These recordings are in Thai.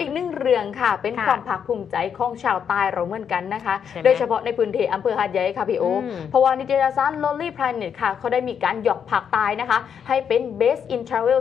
อีกหนึ่งเรื่องค่ะ เป็นค่ะความภาคภูมิใจของชาวใต้เราเหมือนกันนะคะใช่ไหมโดยเฉพาะในพื้นที่อำเภอหาดใหญ่ค่ะพี่โออืมเพราะว่านิตยสาร Lonely Planet ค่ะเขาได้มีการหยอกภาคใต้นะคะ ให้เป็น Best in Travel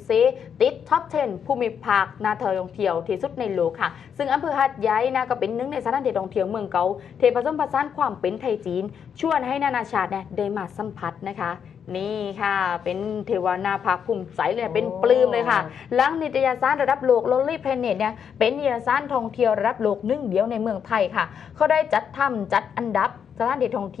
2024ติด Top 10 ภูมิภาคนาท่องเที่ยวที่สุดในโลกค่ะ ซึ่งอำเภอหาดใหญ่นะก็เป็นหนึ่งในสถานที่ท่องเที่ยวเมืองเก่าเทผสมผสานความเป็นไทยจีนชวนให้นานาชาติเนี่ยได้มาสัมผัสนะคะ นี่ค่ะ เป็นเทวานาภาคภูมิใจเลยเป็นปลื้มเลยค่ะ หลังนิตยสารระดับโลก Lonely Planet เนี่ยเป็นนิตยสารท่องเที่ยวระดับโลกหนึ่งเดียวในเมืองไทยค่ะ เขาได้จัดทำจัดอันดับสถานที่ท่องเ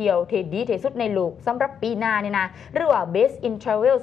ที่ยวที่ดีที่สุดในโลกสำหรับปีหน้าเนี่ยนะหรือว่า Best in Travel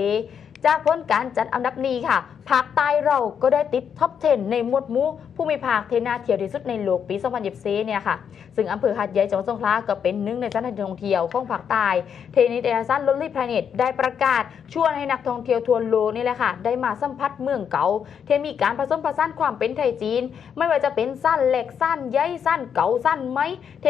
2024จากผลการจัดอันดับนี้ค่ะภาคใต้เราก็ได้ติดท็อป 10 ในหมวดหมู่ภูมิภาคเทน่าเที่ยวที่สุดในโลกปี 2024เนี่ยค่ะ ซึ่งอำเภอหาดใหญ่จังหวัดสงขลาก็เป็นหนึ่งในสถานที่ท่องเที่ยวของภาคใต้เทนิตยสาร Lonely Planet ได้ประกาศชวนให้นักท่องเที่ยวทั่วโลกนี่แหละค่ะ ได้มาสัมผัสเมืองเก่าที่มีการผสมผสานความเป็นไทยจีน ไม่ว่าจะเป็นสั้นเหล็กสั้นใยสั้นเก่าสั้นไหมเท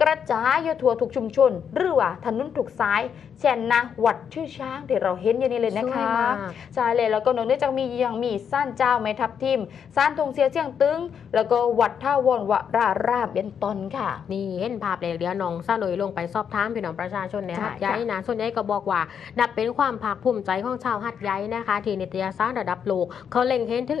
กระจายอยู่ทั่วทุกชุมชน หรือว่าถนนถูกสายเช่นนะวัดชื่อช้างที่เราเห็นอยู่นี่เลยนะคะสวยมากใช่เลยแล้วก็นอกจากมียังมีสั้นเจ้าแม่ทับทิมสั้นทงเสียเชียงตึง แล้วก็วัดท่าวอนวรารามเป็นต้นค่ะ นี่เห็นภาพเลยเดี๋ยวน้องซาหนยลงไปสอบถามพี่น้องประชาชนในใช่หัดใหญ่ค่ะนะส่วนใหญ่ก็บอกว่า นับเป็นความภาคภูมิใจของชาวหัดใหญ่นะคะ ที่นิตยสารระดับโลก เขาเล็งเห็นถึง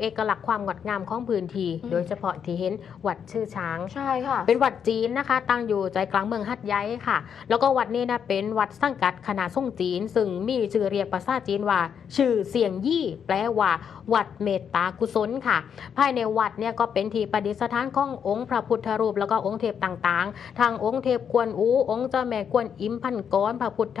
เอกลักษณ์ความงดงามของพื้นที่อืมโดยเฉพาะที่เห็นวัดชื่อช้างใช่ค่ะ เป็นวัดจีนนะคะ ตั้งอยู่ใจกลางเมืองหัดใหญ่ค่ะ แล้วก็วัดนี้นะเป็นวัดสังกัดคณะส่งจีน ซึ่งมีชื่อเรียกภาษาจีนว่า ชื่อเสียงยี่ แปลว่าวัดเมตตากุศลค่ะ ภายในวัดเนี่ยก็เป็นที่ประดิษฐานขององค์พระพุทธรูปแล้วก็องค์เทพต่างๆ ทางองค์เทพกวนอูองค์เจ้าแม่กวนอิมพันกรพระพุทธ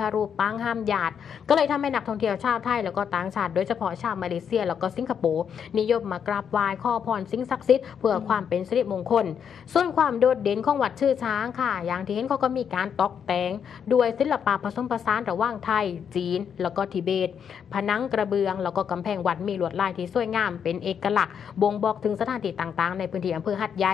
รูปปางห้ามหยาด ก็เลยทำให้นักท่องเที่ยวชาวไทยแล้วก็ต่างชาติโดยเฉพาะชาวมาเลเซีย แล้วก็สิงคโปร์นิยมมากราบไหว้ขอพรสิ่งศักดิ์สิทธิ์เพื่อความเป็นสิริมงคล ส่วนความโดดเด่นของวัดชื่อช้างค่ะ อย่างที่เห็นเขาก็มีการตกแต่งด้วยศิลปะผสมผสานระหว่างไทย จีน แล้วก็ทิเบต ผนังกระเบื้อง แล้วก็กำแพงวัดมีลวดลายที่สวยงามเป็นเอกลักษณ์บ่งบอกถึงสถานที่ต่างๆ ในพื้นที่อำเภอหัดใหญ่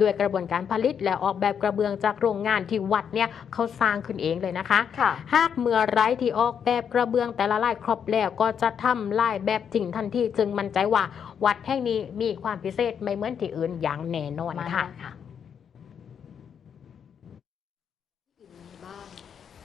ด้วยกระบวนการผลิตและออกแบบกระเบื้องจากโรงงานที่วัดเนี่ยเขาสร้างขึ้นเองเลยนะคะค่ะหากเมื่อไรที่ออกแบบกระเบื้องแต่ละลายครบแล้วก็จะทำลายแบบจริงทันทีจึงมั่นใจว่าวัดแห่งนี้มีความพิเศษไม่เหมือนที่อื่นอย่างแน่นอนมาค่ะค่ะ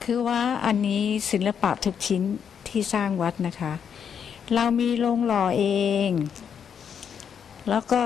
คือว่าอันนี้ศิลปะทุกชิ้นที่สร้างวัดนะคะ เรามีโรงหล่อเอง แล้วก็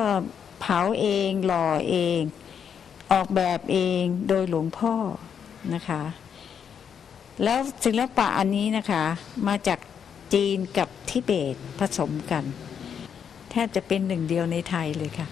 เผาเองหล่อเอง ออกแบบเองโดยหลวงพ่อนะคะ แล้วศิลปะอันนี้นะคะ มาจากจีนกับทิเบตผสมกัน แทบจะเป็นหนึ่งเดียวในไทยเลยค่ะ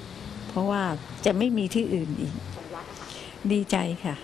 เพราะว่าจะไม่มีที่อื่นอีก ดีใจค่ะ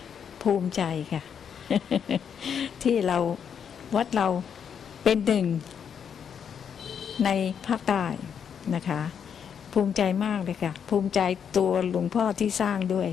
ภูมิใจค่ะ ที่เราวัดเราเป็นหนึ่ง ในภาคใต้นะคะ ภูมิใจมากเลยค่ะ ภูมิใจตัวหลวงพ่อที่สร้างด้วย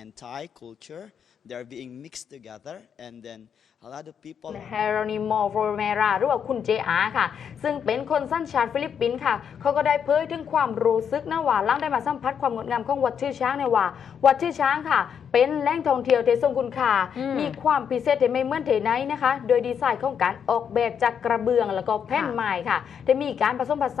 and Thai culture. They're being mixed together, and then a lot of people. เฮโรนิโมโฟเมราหรือว่าคุณเจอาค่ะ ซึ่งเป็นคนสัญชาติฟิลิปปินส์ค่ะ เขาก็ได้เผยถึงความรู้สึกนะว่าหลังได้มาสัมผัสความงดงามของวัดชื่อช้างในว่า วัดชื่อช้างค่ะ เป็นแหล่งท่องเที่ยวที่ทรงคุณค่าอืมมีความพิเศษที่ไม่เหมือนที่ไหนนะคะ โดยดีไซน์ของการออกแบบจากกระเบื้องแล้วก็แผ่นค่ะไม้ค่ะได้มีการผสมผส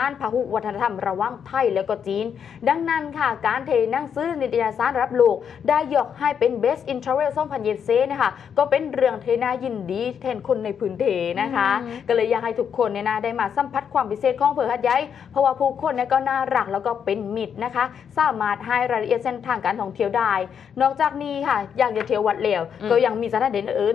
านพหุวัฒนธรรมระหว่างไทยแล้วก็จีน ดังนั้นค่ะ การเทหนังสือนิตยสารรับโลกได้ยกให้เป็น Best in Travel 2024นะคะก็เป็นเรื่องที่น่ายินดีแทนคนในพื้นที่นะคะอืมก็เลยอยากให้ทุกคนเนี่ยนะได้มาสัมผัสความพิเศษของอำเภอหัดใหญ่เพราะว่าผู้คนเนี่ยก็น่ารักแล้วก็เป็นมิตรนะคะ สามารถให้รายละเอียดเส้นทางการท่องเที่ยวได้ นอกจากนี้ค่ะ อยากจะเที่ยววัดเหลวอืมก็ยังมีสถานที่อื่น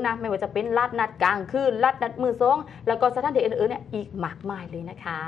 ๆนะไม่ว่าจะเป็นลาดนัดกลางคืนลาดนัดมือสองแล้วก็สถานที่อื่นๆเนี่ยอีกมากมายเลยนะคะ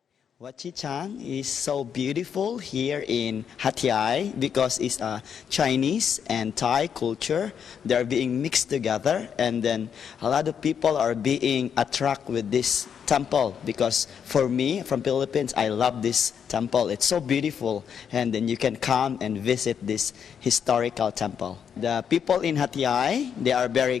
Wat Chichang is so beautiful here in Hatiai because it's a Chinese and Thai culture. They're being mixed together, and then a lot of people are being attracted with this temple because for me from Philippines, I love this temple. It's so beautiful, and then you can come and visit this historical temple. The people in Hatiai, they are very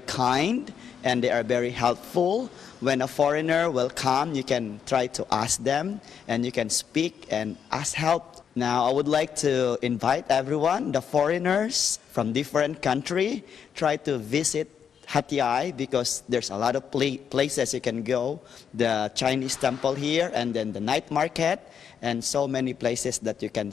kind and they are very helpful when a foreigner will come, you can try to ask them and you can speak and ask help. Now, I would like to invite everyone, the foreigners from different country, try to visit Hatiai because there's a lot of pla- places you can go. The Chinese temple here, and then the night market, and so many places that you can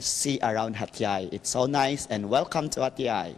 see around Hatiai. It's so nice, and welcome to Hatiai.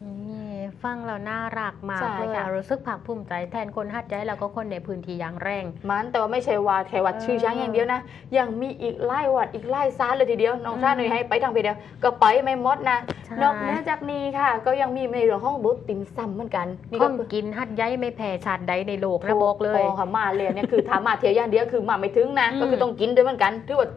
นี่ ฟังแล้วน่ารักมากใช่เลยค่ะ อะรู้สึกภาคภูมิใจแทนคนหัดย้ายแล้วก็คนในพื้นที่อย่างแรง มันแต่ว่าไม่ใช่ว่าแค่วัดเออชื่อช้างอย่างเดียวนะ ยังมีอีกไล่วัดอีกไล่ซานเลยทีเดียว น้องอืมชาหน่อยให้ไปทางไปเดียว ก็ไปไม่หมดนะ ใช่ นอกเหนือจากนี้ค่ะ ก็ยังมีในเรื่องของบุตติมซัมเหมือนกัน นี่ข้ก็องกินหัดย้ายไม่แพ้ชาติใดในโลกนะบอกเลยโค่ะมาเลยเนี่ยคือถามมาเที่ยวอย่างเดียวคือมาไม่ถึงนะ อืม ก็คือต้องกินด้วยเหมือนกันถือว่า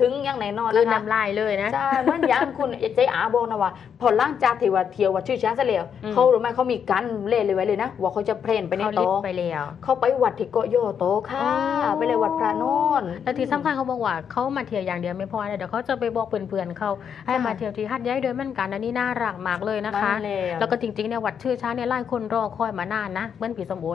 ถึงอย่างแน่นอนคือนะคะ น้ำลายเลยนะ ใช่เหมือนอย่างคุณใจอาบอกนะว่า พอหล่างจากที่ว่าเที่ยวว่าชื่อช้างเสลียวอืม เขารู้ไหมเขามีการเล่นเลยไว้เลยนะว่าเขาจะเพลนไปในเขาโตลิฟต์ไปแล้วเขาไปวัดที่เกาะโยโตค่ะอ๋อไปเลยวัดพระโนนแล้วที่สำคัญเขาบอกว่าเขามาเที่ยวอย่างเดียวไม่พอนะเดี๋ยวเขาจะไปบอกเพื่อนๆเขาให้ใช่มาเที่ยวที่หัดย้ายด้วยเหมือนกันอันนี้น่ารักมากเลยนะคะนั่นเลยอะแล้วก็จริงๆเนี่ยวัดชื่อช้างเนี่ยหลายคนรอคอยมานานนะเหมื่อนผีสมโอ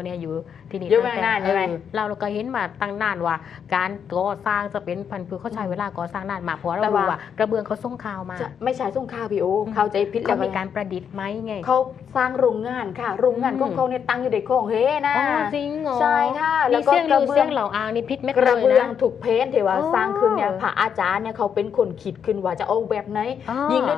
เนี่ยอยู่ที่นี่อยู่มาตั้งแต่นานใช่ไหมเออเราก็เห็นมาตั้งนานว่า การก่อสร้างจะเป็นพันธุ์พืชเขาใช้เวลาก่อสร้างนานมากเพราะเราแต่รู้ว่าว่ากระเบื้องเขาส่งข่าวมาจะไม่ใช่ส่งข้าวพี่โออืมเข้าใจผิดเขาแล้วมีการประดิษฐ์ไหมไงเขาสร้างโรงงานค่ะ โรงงานอืมของเขาเนี่ยตั้งอยู่ในคลองเฮนะอ๋อจริงเหรอใช่ค่ะ แล้มีวก็เสียงกระลือเบื้เสีอยงงเหล่าอางนี่พิษเม็ดกระเลยเบื้องนะถูกเพ้นท์ที่ว่าอ๋อสร้างขึ้นเนี่ยพระอาจารย์เนี่ยเขาเป็นคนคิดขึ้นว่าจะเอาแบบไหนอ๋อยิ่งด้วย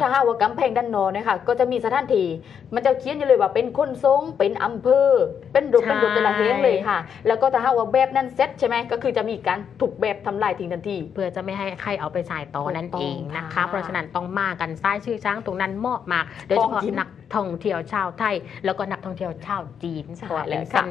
ถ้าหากว่ากำแพงด้านนอกเนี่ยค่ะก็จะมีสถานที่มันจะเขียนอยู่เลยว่าเป็นคนทรงเป็นอำเภอ เป็นรูปเป็นรูปแต่ละเฮงเลยค่ะ แล้วก็ถ้าหากว่าแบบนั้นเซ็ตใช่ไหมก็คือจะมีการถูกแบบทำลายทิ้งทันทีเพื่อจะไม่ให้ใครเอาไปใช้ต่อนั่นถูกต้เอองงนะคะค่ะเพราะฉะนั้นต้องมากันซ้ายชื่อช้างตรงนั้นเหมาะมากโดยเฉท้องพาะถิ่นนักท่องเที่ยวชาวไทยแล้วก็นักท่องเที่ยวชาวจีนใช่เพราะว่าแล้เป็วนค่ะเส้น